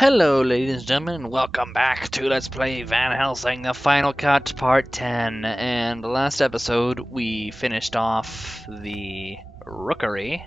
Hello, ladies and gentlemen, and welcome back to Let's Play Van Helsing, the Final Cut Part 10. And last episode, we finished off the rookery.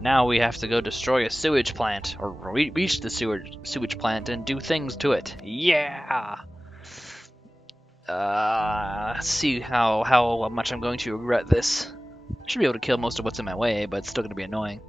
Now we have to go destroy a sewage plant, or re reach the sewage, sewage plant and do things to it. Yeah! Uh, see how, how much I'm going to regret this. I should be able to kill most of what's in my way, but it's still going to be annoying.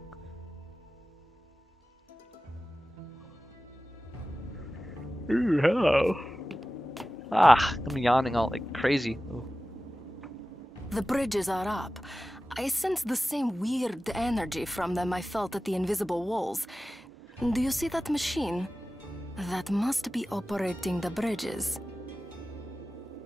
Ooh, hello. Ah, I'm yawning all like crazy. Ooh. The bridges are up. I sense the same weird energy from them I felt at the invisible walls. Do you see that machine? That must be operating the bridges.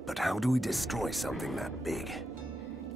But how do we destroy something that big?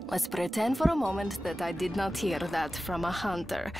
Let's pretend for a moment that I did not hear that from a hunter.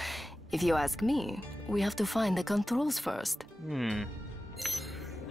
If you ask me, we have to find the controls first. Hmm.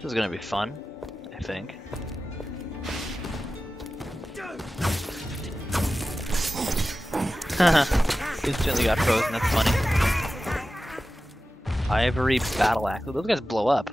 This is gonna be fun, I think. Instantly got frozen, that's funny. Ivory battle axe. Those guys blow up.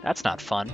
That's not fun.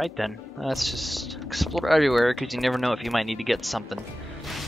Right then, let's just explore everywhere because you never know if you might need to get something.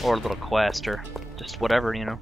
Or a little quest or just whatever, you know.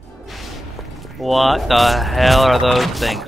What the hell are those things?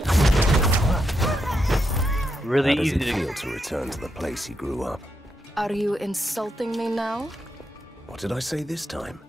Really How does easy it to feel to return to the place he grew up? Are you insulting me now? What did I say this time?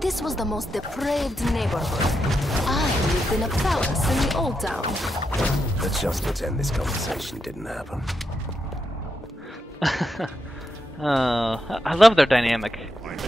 This was the most depraved neighborhood. I lived in a palace in the old town. Let's just pretend this conversation didn't happen. uh, I love their dynamic.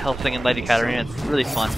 Helsing and Lady Katarina, it's really fun.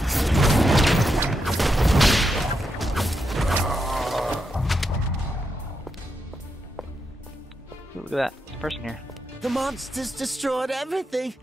Ooh, look at that, there's a person here. The monsters destroyed everything.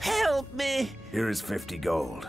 Help me! Here is 50 gold.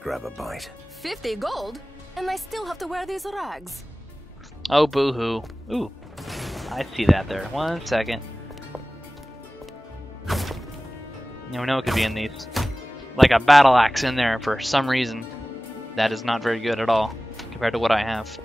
Grab a bite. 50 gold? And I still have to wear these rags. Oh, boo-hoo. Ooh, I see that there. One second. You never know it could be in these. Like a battle axe in there for some reason. That is not very good at all compared to what I have.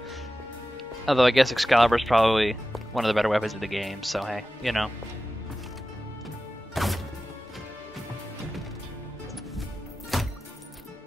Although I guess Excalibur is probably one of the better weapons in the game, so hey, you know.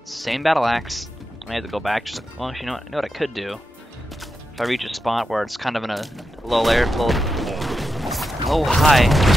Same battle axe. I had to go back. Just well, you know, what, you know what I could do. If I reach a spot where it's kind of in a low layer, low, low high.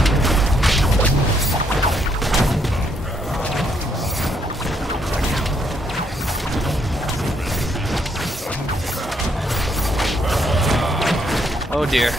Oh dear.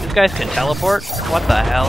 These guys can teleport? What the hell?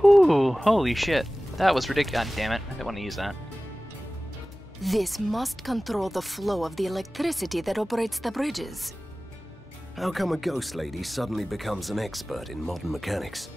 Whew, holy shit. That was ridiculous. God damn it. I didn't want to use that. This must control the flow of the electricity that operates the bridges. How come a ghost lady suddenly becomes an expert in modern mechanics?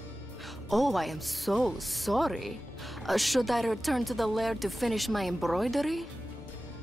Oh, I am so sorry. Uh, should I return to the lair to finish my embroidery?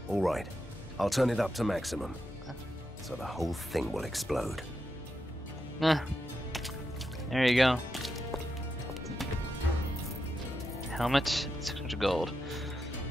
All right, I'll turn it up to maximum. So the whole thing will explode. There you go. Helmet, 600 gold.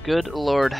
Good lord.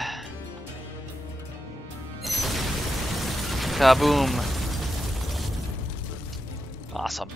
Kaboom. Awesome.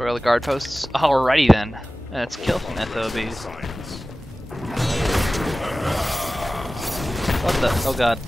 Destroy all the guard posts. Alrighty then. Let's kill some SOBs. What the? Oh god.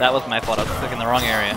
That was my fault. I was clicking the wrong area.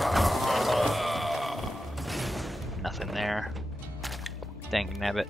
Nothing there. Dang nabbit.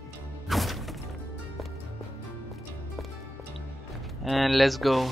And let's go.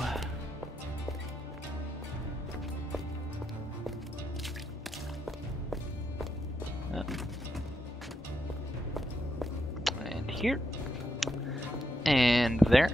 Here. And there.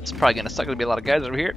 It's probably gonna suck. There'll be a lot of guys over here.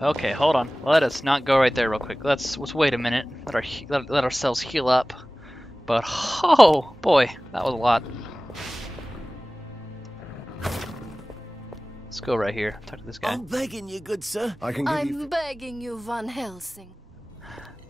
Okay, hold on. Let us not go right there real quick. Let's let's wait a minute. Let our let, let ourselves heal up. But oh boy, that was a lot. Let's go right here. Talk to this guy. I'm begging you, good sir. I can give. I'm begging you, Van Helsing.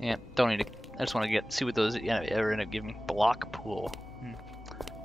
Yeah, don't need to. I just want to get see what those yeah, ever end up giving. Block pool. Hmm.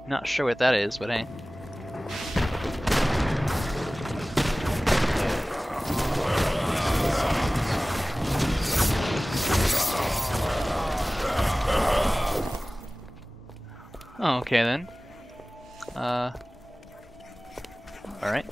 Not sure what that is, but hey. Oh, okay then. Uh. All right.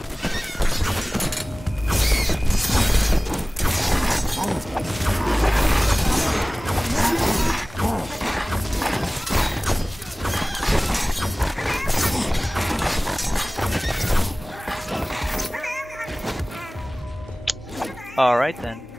All right then.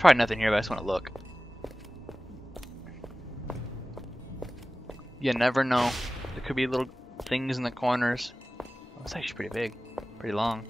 Probably nothing here, but I just want to look. You never know. There could be little things in the corners. Oh, it's actually pretty big. Pretty long.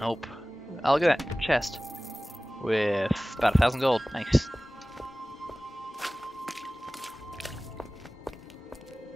Nope. Oh, look at that. Chest. With about a thousand gold. Nice.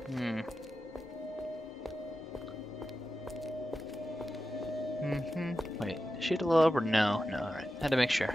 Hmm. Mm-hmm. Wait, is she a little over? No, no, alright. Had to make sure.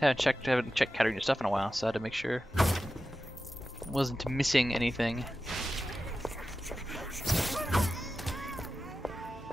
Haven't checked haven't checked Katarina's stuff in a while, so I had to make sure wasn't missing anything.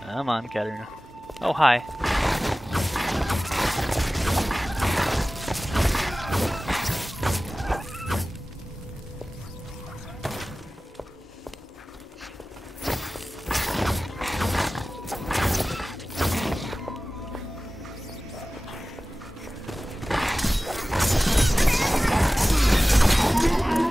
Come on, Katarina. Oh hi.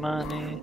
Money.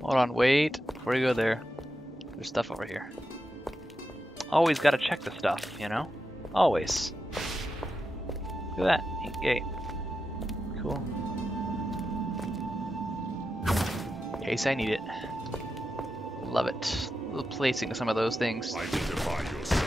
Hold on, wait. Before you go there, there's stuff over here. Always gotta check the stuff, you know? Always. Look at that. Neat gate. Cool. In case I need it. Love it. Love placing some of those things. Identify yourself.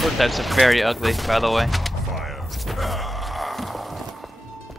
Prototypes are very ugly, by the way. Fire.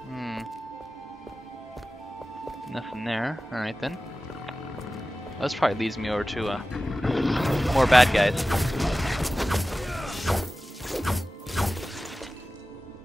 Hmm. Nothing there. Alright then. This probably leads me over to uh, more bad guys.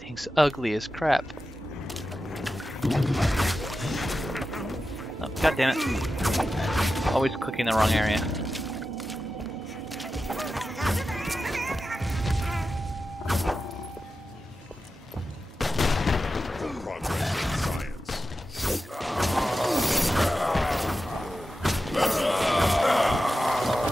Thing's ugly as crap. God damn it. Always clicking the wrong area.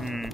In.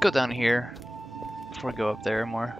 Go down here before we go up there more.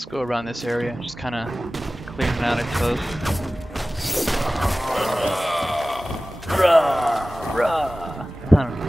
Let's go around this area, just kind of clearing out. Rah, rah. I don't know.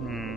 Hmm.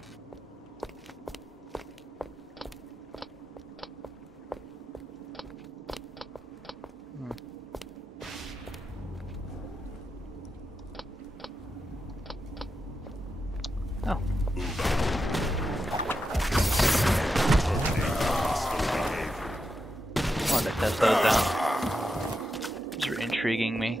Intriguing me.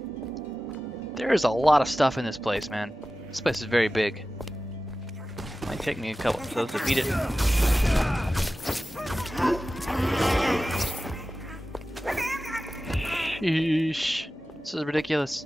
There is a lot of stuff in this place, man. This place is very big. Might take me a couple episodes to beat it. Sheesh. This is ridiculous.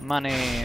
Money.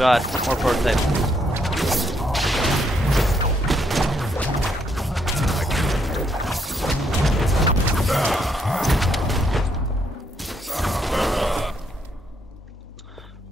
God, more prototypes.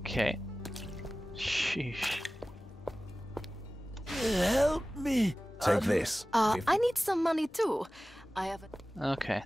Okay. Sheesh. Help me. Take this. Uh, Fif- I need some money too. I have a... Okay.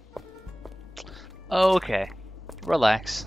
Okay. Relax.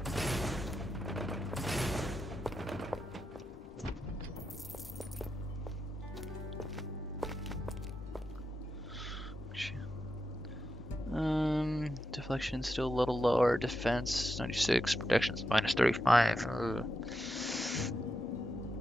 Deflection still a little lower. Defense 96. Protection is minus 35. Ugh.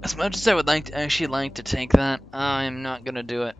As much as I would like to actually like to take that, I'm not gonna do it.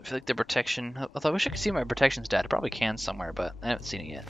I feel like the protection. Although I wish I could see my protection stat. I probably can somewhere, but I haven't seen it yet.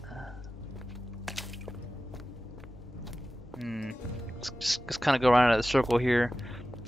Hmm. Let's just, kind of go around in a circle here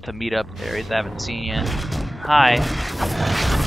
to meet up areas I haven't seen yet. Hi.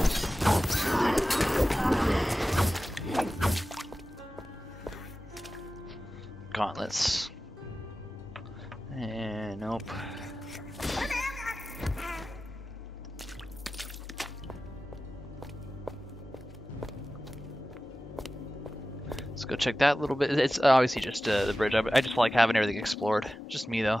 Go check that little bit. It's obviously just uh, the bridge. I, I just like having everything explored. Just me though.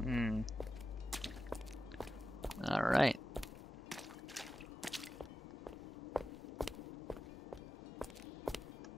Hmm. All right.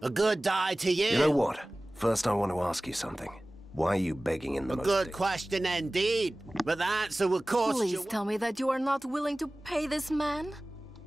A good die to you. You know what? First, I want to ask you something. Why are you begging in the A most... good question indeed. But the answer will cost Please you. tell me that you are not willing to pay this man?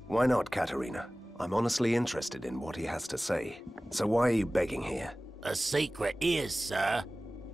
Why not, Katarina? I'm honestly interested in what he has to say. So why are you begging here? A secret is, sir.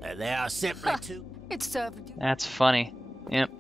that There are simply two. It's served. That's funny. Yep.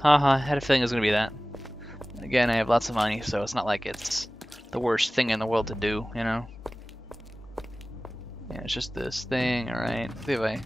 Haha, I had a feeling it was gonna be that. Again, I have lots of money, so it's not like it's the worst thing in the world to do, you know? Yeah, it's just this thing, alright. See if I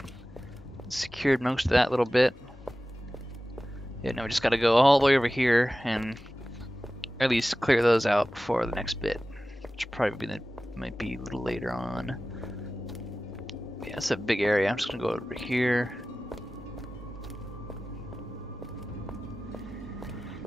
secured most of that little bit. Yeah, now we just gotta go all the way over here and at least clear those out before the next bit. Which probably might be a little later on. Yeah, it's a big area. I'm just gonna go over here.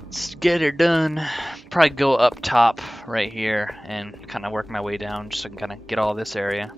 Let's get her done. Probably go up top right here and kind of work my way down just so I can kind of get all this area.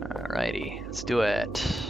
Alrighty, let's do it.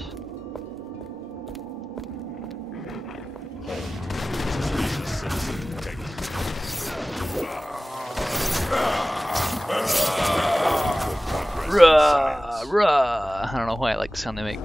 Ruh. I don't know why I like the sound they make.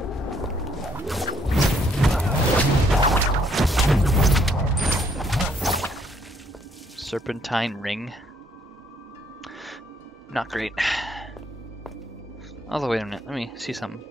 Serpentine ring. Not great. Although, wait a minute. Let me see something.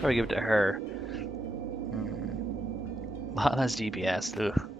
Probably give it to her. Hmm. Wow, that's DPS. Ugh.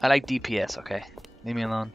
I like DPS, okay. Leave me alone.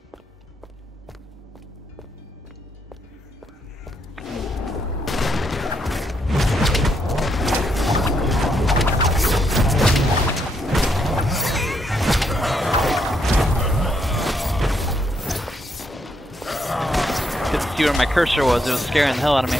My cursor was. It was scaring the hell out of me.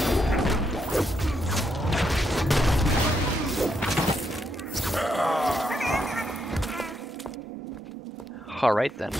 Alright then.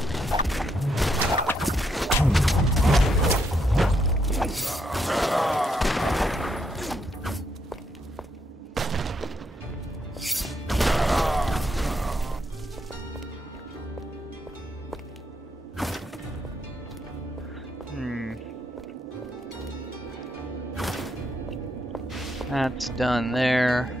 That's done there.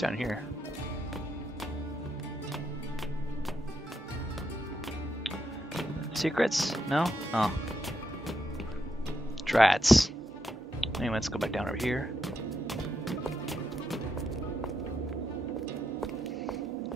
Down here? Secrets? No? Oh. Drats. Anyway, let's go back down over here.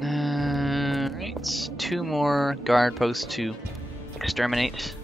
Uh, Alright, two more guard posts to exterminate.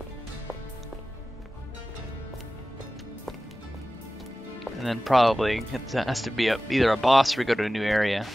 And then probably it has to be a, either a boss or we go to a new area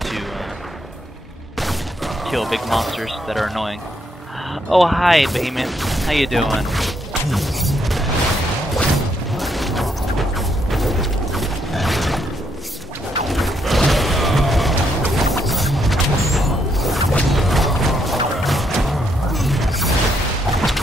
to uh, kill big monsters that are annoying. Oh hi Behemoth, how you doing?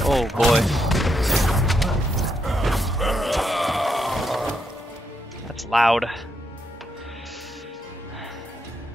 Oh boy. Loud.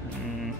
Mm.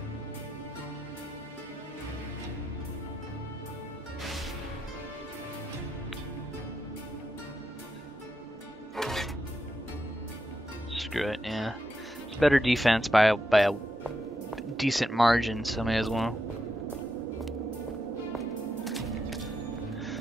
Screw it, yeah. It's better defense by a, by a decent margin, so may as well.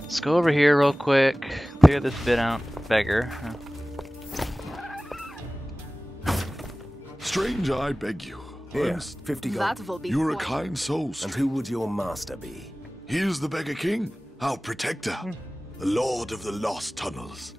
Let's go over here real quick, clear this bit out. Beggar. Huh. Stranger, I beg you. Here, I'm- 50 gold. That will be You're a kind soul, And who would your master be? He is the Beggar King, our protector, Hmm. the Lord of the Lost Tunnels.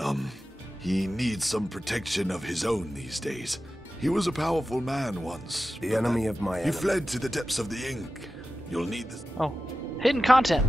Um, he needs some protection of his own these days. He was a powerful man once. The enemy of my He enemy. fled to the depths of the ink. You'll need this. Oh, hidden content.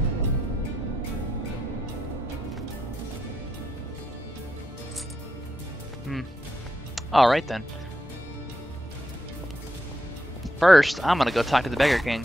Hmm. All right then. First, I'm gonna go talk to the Beggar King.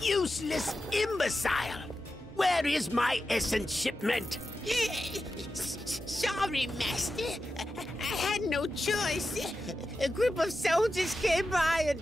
Useless imbecile! Where is my essence shipment? Sorry, Master. I I had no choice. A group of soldiers came by and,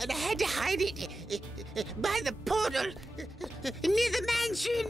and I had to hide it by the portal near the mansion.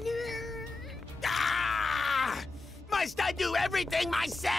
Ah! Must I do everything myself?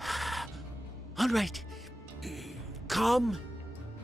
All right. Calm.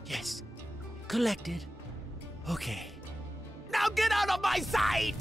Yes. Collected. Okay. Now get out of my sight!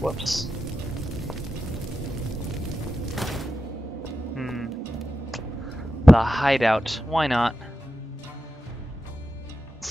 Whoops. Hmm. The hideout. Why not?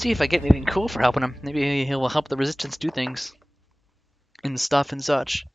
See if I get anything cool for helping him. Maybe he will help the resistance do things. And stuff and such.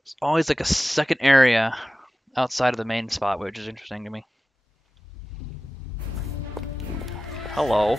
It's always like a second area outside of the main spot, which is interesting to me. Hello.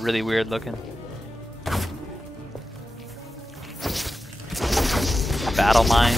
really weird looking. Battle mine.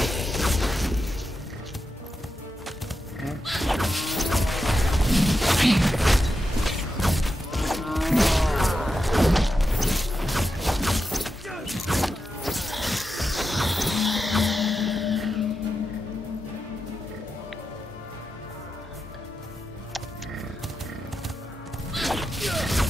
Yeah.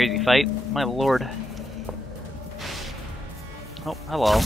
Crazy fight. My lord. Oh, hello.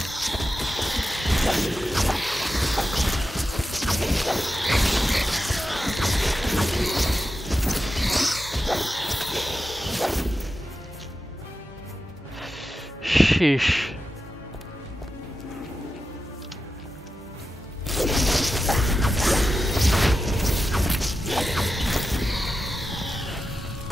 Sheesh.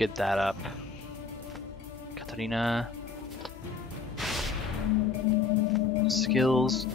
Get that up. Katarina. Skills.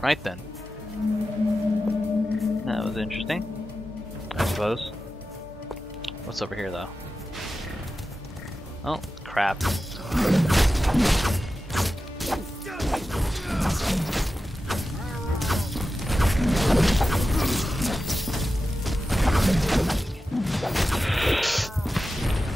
Right then. That was interesting. I suppose. What's over here though? Oh, crap.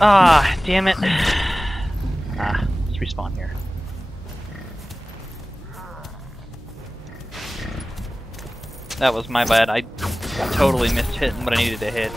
Ah, damn it. Ah, let's respawn here. That was my bad. I totally missed hitting what I needed to hit.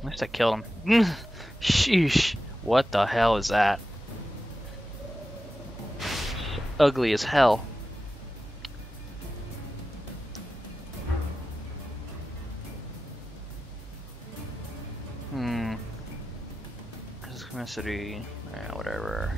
At least I killed him. Mm. Sheesh. What the hell is that? Ugly as hell. Chemicity, yeah, whatever.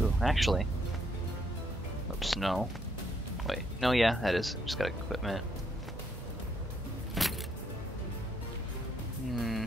Ooh, actually. Oops, no. Wait, no, yeah, that is. Just got equipment. Hmm.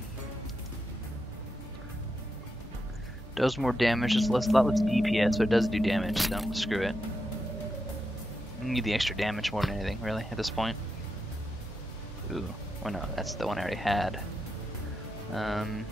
Does more damage, it's less, lot less DPS, but it does do damage, so screw it. I need the extra damage more than anything, really, at this point. Ooh, well no, that's the one I already had. Um,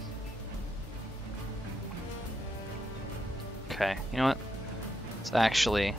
Okay, you know what? Let's actually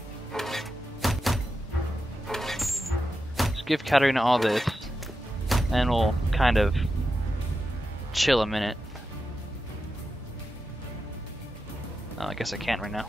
let's give Katarina all this, and we'll kind of chill a minute. Oh, I guess I can't right now.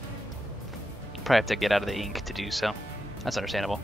Probably have to get out of the ink to do so. That's understandable.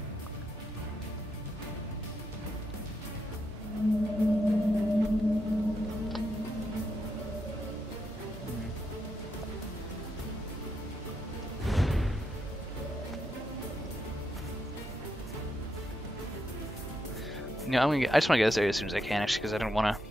You know, I'm gonna get, I just want to get this area as soon as I can, actually, because I don't want to.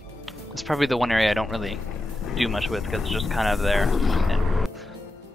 It's probably the one area I don't really do much with, because it's just kind of there. And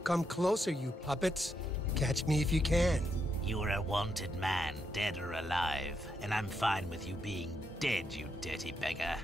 Come closer, you puppets. Catch me if you can. You're a wanted man, dead or alive, and I'm fine with you being dead, you dirty beggar.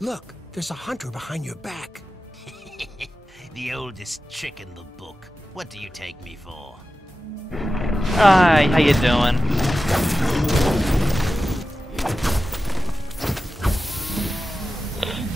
Look, there's a hunter behind your back. the oldest trick in the book. What do you take me for? hi, how you doing?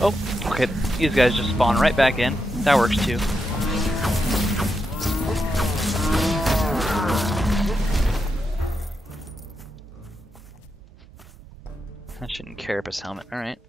Oh, okay. These guys just spawn right back in. That works too. I shouldn't carapace helmet. Alright.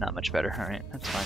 Not much better. Alright, that's fine.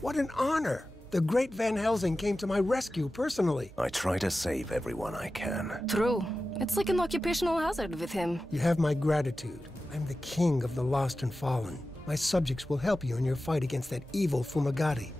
What an honor. The great Van Helsing came to my rescue personally. I try to save everyone I can. True. It's like an occupational hazard with him. You have my gratitude. I'm the king of the lost and fallen. My subjects will help you in your fight against that evil Fulmigati.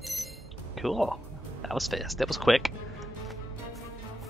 Cool. That was fast. That was quick.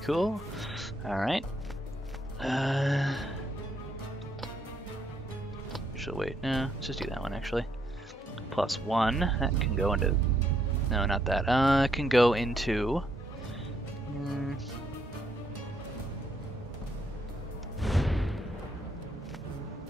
Cool. Alright. Uh, should wait. No, let's just do that one actually. Plus one. That can go into. No, not that. Uh, it can go into. Mm,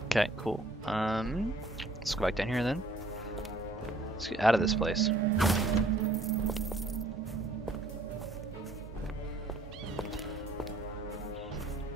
Okay, cool. Um, let's go back down here then. Let's get out of this place. I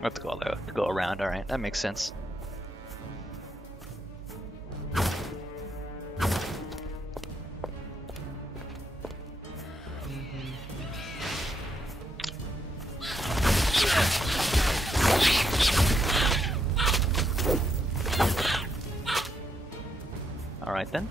have to go all the to go around. All right, that makes sense. All right then.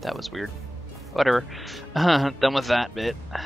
That was weird. Whatever. done with that bit.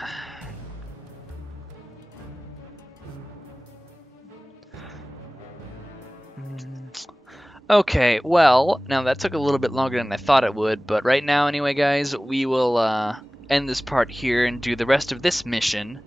Okay, well, now that took a little bit longer than I thought it would, but right now, anyway, guys, we will uh, end this part here and do the rest of this mission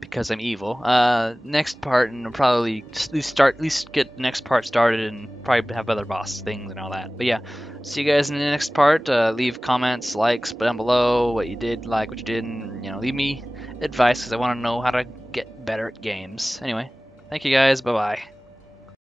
because I'm evil. Uh, next part, and probably at least start, at least get the next part started, and probably have other boss things and all that. But yeah, see you guys in the next part. Uh, leave comments, likes down below, what you did, like what you didn't. You know, leave me advice because I want to know how to get better at games. Anyway, thank you guys. Bye bye.